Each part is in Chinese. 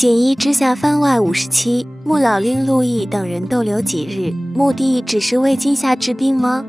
锦衣之下番外五十七，穆老令陆毅等人逗留几日，目的只是为今夏治病吗？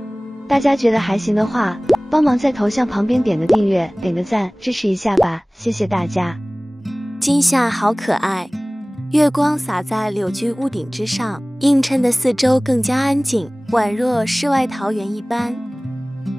大家觉得还行的话，帮忙在头像旁边点个订阅，点个赞，支持一下吧，谢谢大家。今夏好可爱，月光洒在柳居屋顶之上，映衬的四周更加安静，宛若世外桃源一般。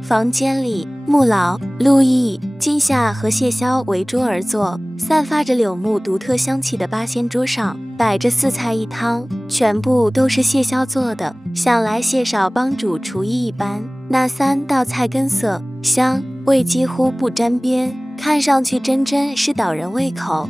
房间里，穆老、陆毅、金夏和谢霄围桌而坐，散发着柳木独特香气的八仙桌上摆着四菜一汤，全部都是谢霄做的。想来谢少帮主厨艺一般，那三道菜根色香味几乎不沾边，看上去真真是倒人胃口。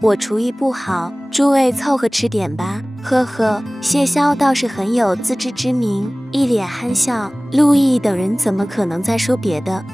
我厨艺不好，诸位凑合吃点吧。呵呵，谢霄倒是很有自知之明，一脸憨笑。陆毅等人怎么可能再说别的？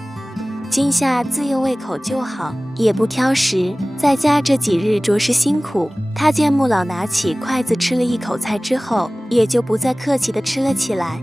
今夏自幼胃口就好，也不挑食，在家这几日着实辛苦。他见穆老拿起筷子吃了一口菜之后，也就不再客气的吃了起来。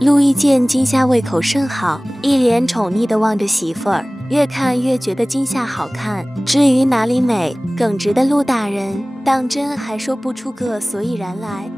陆毅见今夏胃口甚好，一脸宠溺的望着媳妇儿。越看越觉得今夏好看，至于哪里美，耿直的陆大人当真还说不出个所以然来。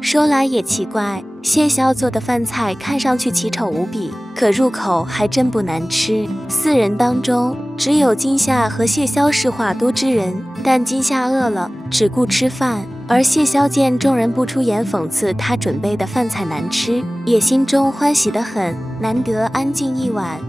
说来也奇怪，谢霄做的饭菜看上去奇丑无比，可入口还真不难吃。四人当中，只有今夏和谢霄是话多之人，但今夏饿了，只顾吃饭；而谢霄见众人不出言讽刺他准备的饭菜难吃，也心中欢喜得很，难得安静一晚。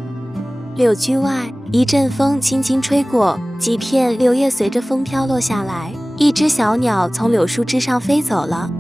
柳居外，一阵风轻轻吹过，几片柳叶随着风飘落下来。一只小鸟从柳树枝上飞走了，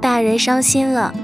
大人伤心了。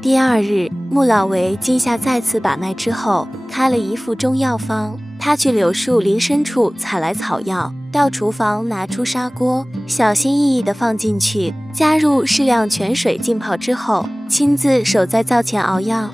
第二日，穆老为今夏再次把脉之后，开了一副中药方。他去柳树林深处采来草药，到厨房拿出砂锅，小心翼翼地放进去，加入适量泉水浸泡之后，亲自守在灶前熬药。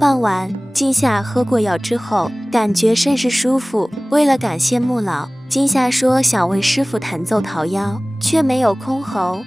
傍晚，今夏喝过药之后，感觉甚是舒服。为了感谢穆老，今夏说想为师傅弹奏桃夭，却没有箜篌。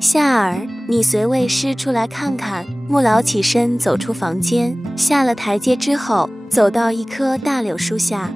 夏儿，你随为师出来看看。穆老起身走出房间，下了台阶之后，走到一棵大柳树下。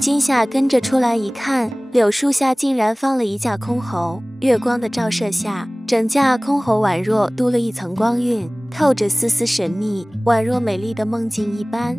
今夏跟着出来一看，柳树下竟然放了一架箜篌。月光的照射下，整架箜篌宛若镀了一层光晕。透着丝丝神秘，宛若美丽的梦境一般。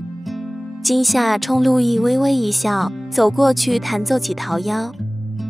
今夏冲陆毅微微一笑，走过去弹奏起桃夭。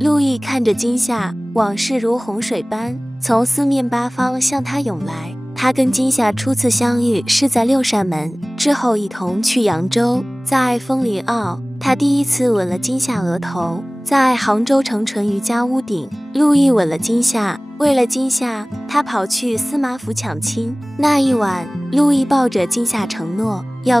陆毅看着今夏，往事如洪水般从四面八方向他涌来。他跟今夏初次相遇是在六扇门，之后一同去扬州，在枫林坳，他第一次吻了今夏额头。在杭州城淳于家屋顶，陆毅吻了今夏。为了今夏，他跑去司马府抢亲。那一晚，陆毅抱着今夏承诺，要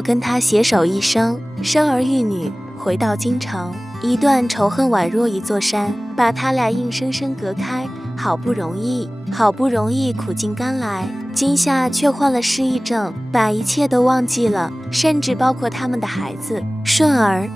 跟他携手一生，生儿育女。回到京城，一段仇恨宛若一座山，把他俩硬生生隔开。好不容易，好不容易苦尽甘来，今夏却患了失忆症，把一切都忘记了，甚至包括他们的孩子顺儿。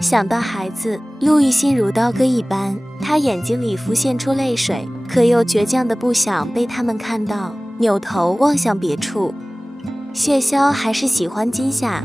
想到孩子，陆毅心如刀割一般，他眼睛里浮现出泪水。可又倔强的不想被他们看到，扭头望向别处。谢霄还是喜欢今夏，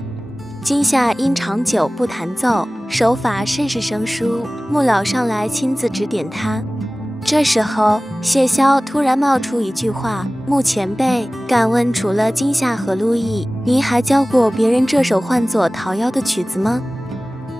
今夏因长久不弹奏，手法甚是生疏。穆老上来亲自指点他。这时候，谢霄突然冒出一句话：“穆前辈，敢问除了今夏和陆毅，您还教过别人这首唤作《桃夭》的曲子吗？”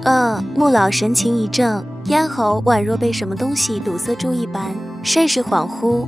呃，穆老神情一怔，咽喉宛若被什么东西堵塞住一般。甚是恍惚，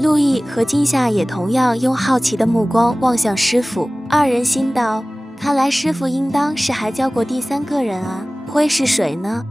陆毅和金夏也同样用好奇的目光望向师傅。二人心道：看来师傅应当是还教过第三个人啊，会是谁呢？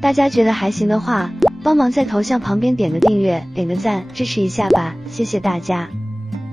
大家觉得还行的话，帮忙在头像旁边点个订阅，点个赞，支持一下吧，谢谢大家。